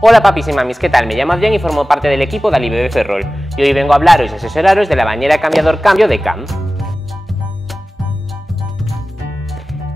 Hola papis y mamis, ¿qué tal? Me llamo Adrián y formo parte del equipo de Alibebe Ferrol y hoy vengo a hablaros y asesoraros de la bañera cambiador cambio de CAM.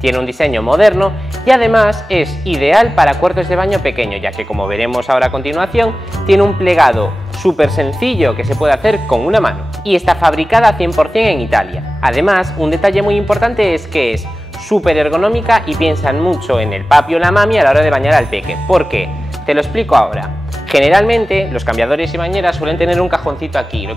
Tiene un diseño moderno y además es ideal para cuartos de baño pequeño, ya que como veremos ahora a continuación, tiene un plegado súper sencillo que se puede hacer con una mano y está fabricada 100% en Italia. Además, un detalle muy importante es que es súper ergonómica y piensan mucho en el papi o la mami a la hora de bañar al peque. ¿Por qué? Te lo explico ahora. Generalmente los cambiadores y bañeras suelen tener un cajoncito aquí, lo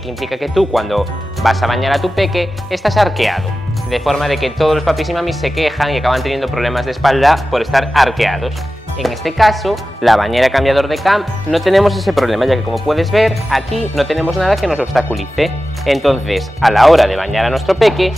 que implica que tú cuando vas a bañar a tu peque estás arqueado, de forma de que todos los papis y mamis se quejan y acaban teniendo problemas de espalda por estar arqueados. En este caso, la bañera cambiador de cam no tenemos ese problema, ya que como puedes ver, aquí no tenemos nada que nos obstaculice. Entonces, a la hora de bañar a nuestro peque,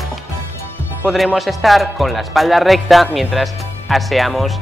podremos estar con la espalda recta mientras aseamos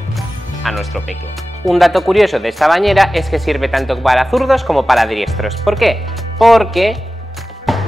a nuestro peque. Un dato curioso de esta bañera es que sirve tanto para zurdos como para diestros. ¿Por qué? Porque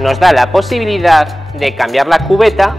nos da la posibilidad de cambiar la cubeta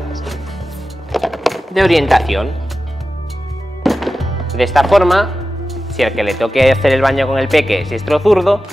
de orientación. De esta forma, si al que le toque hacer el baño con el peque es diestro zurdo,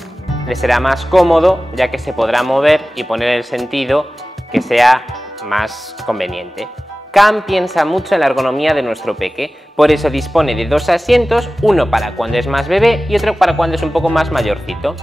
le será más cómodo ya que se podrá mover y poner el sentido que sea más conveniente. CAM piensa mucho en la ergonomía de nuestro peque, por eso dispone de dos asientos, uno para cuando es más bebé y otro para cuando es un poco más mayorcito.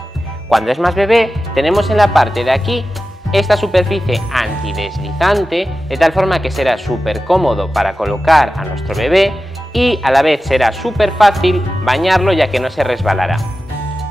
Cuando es más bebé, tenemos en la parte de aquí esta superficie antideslizante, de tal forma que será súper cómodo para colocar a nuestro bebé y a la vez será súper fácil bañarlo ya que no se resbalará.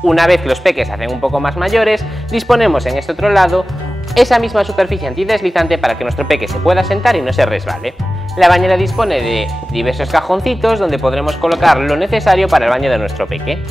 Una vez que los peques hacen un poco más mayores, disponemos en este otro lado esa misma superficie antideslizante para que nuestro peque se pueda sentar y no se resbale. La bañera dispone de diversos cajoncitos donde podremos colocar lo necesario para el baño de nuestro peque.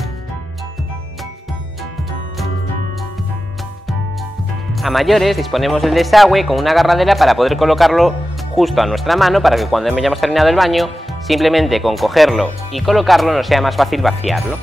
A mayores disponemos del desagüe con una agarradera para poder colocarlo justo a nuestra mano para que cuando hayamos terminado el baño, simplemente con cogerlo y colocarlo nos sea más fácil vaciarlo.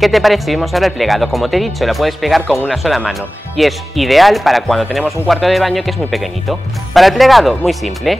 ¿Qué te parece si vemos ahora el plegado? Como te he dicho, lo puedes pegar con una sola mano y es ideal para cuando tenemos un cuarto de baño que es muy pequeñito. Para el plegado, muy simple.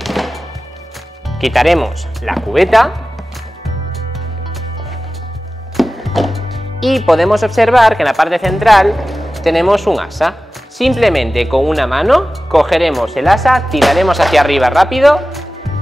Quitaremos la cubeta y podemos observar que en la parte central tenemos un asa. Simplemente con una mano cogeremos el asa, tiraremos hacia arriba rápido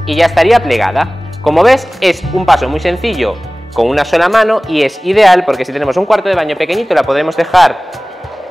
y ya estaría plegada. Como ves, es un paso muy sencillo con una sola mano y es ideal porque si tenemos un cuarto de baño pequeñito la podemos dejar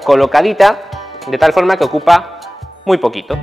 colocadita de tal forma que ocupa muy poquito.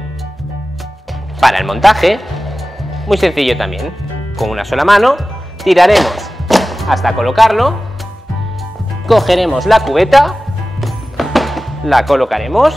Para el montaje, muy sencillo también. Con una sola mano tiraremos hasta colocarlo, cogeremos la cubeta, la colocaremos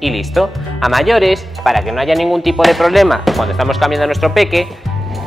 y listo. A mayores, para que no haya ningún tipo de problema cuando estamos cambiando nuestro peque,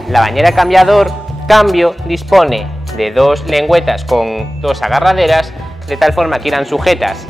la bañera cambiador cambio dispone de dos lengüetas con dos agarraderas, de tal forma que irán sujetas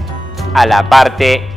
a la parte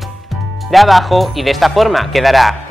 de abajo y de esta forma quedará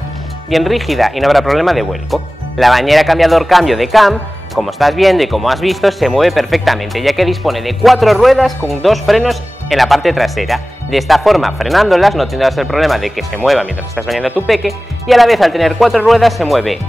bien rígida y no habrá problema de vuelco. La bañera cambiador cambio de cam, como estás viendo y como has visto, se mueve perfectamente, ya que dispone de cuatro ruedas con dos frenos en la parte trasera. De esta forma, frenándolas, no tendrás el problema de que se mueva mientras estás bañando a tu peque, y a la vez al tener cuatro ruedas se mueve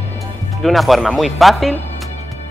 de una forma muy fácil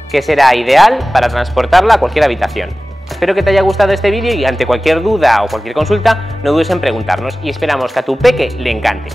que será ideal para transportarla a cualquier habitación. Espero que te haya gustado este vídeo y ante cualquier duda o cualquier consulta no dudes en preguntarnos y esperamos que a tu peque le encante.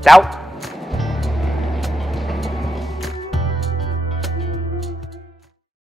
¡Chao!